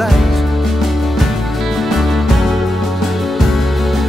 light.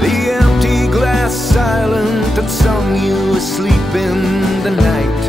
The empty glass silent that sung you asleep in the night.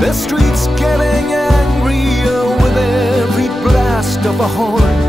The streets getting angrier with every blast of a horn.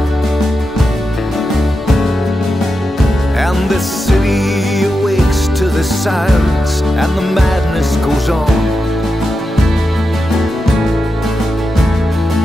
And the city awakes to the silence and the madness goes on.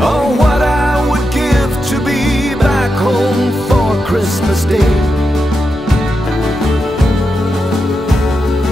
Oh, what I would give to be back home for Christmas Day.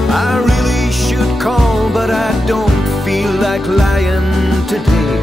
I really should call, but I don't feel like lying today.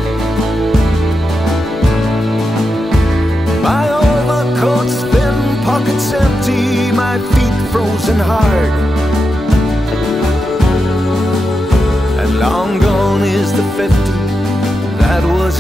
My overcoat's thin, pockets empty, my feet frozen hard.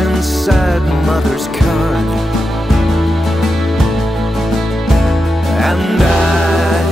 Inside mother's card. And I,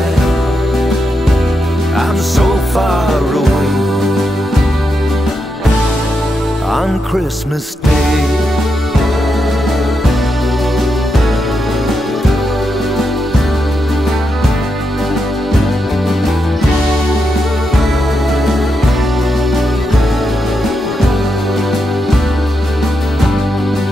I'm so far away on Christmas Day.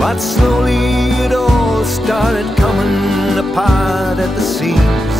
But slowly it all started coming apart at the seams.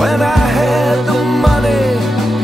When I had the money,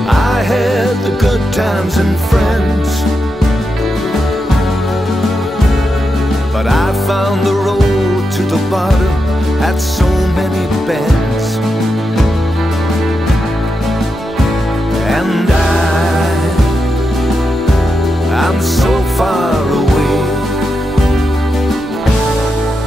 I had the good times and friends. But I found the road to the bottom had so far away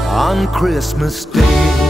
on Christmas Day.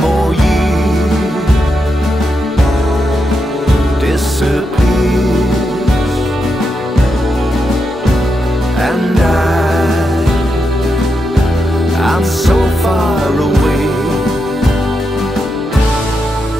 More year disappears, and I, I'm so far away.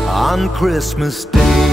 On Christmas Day.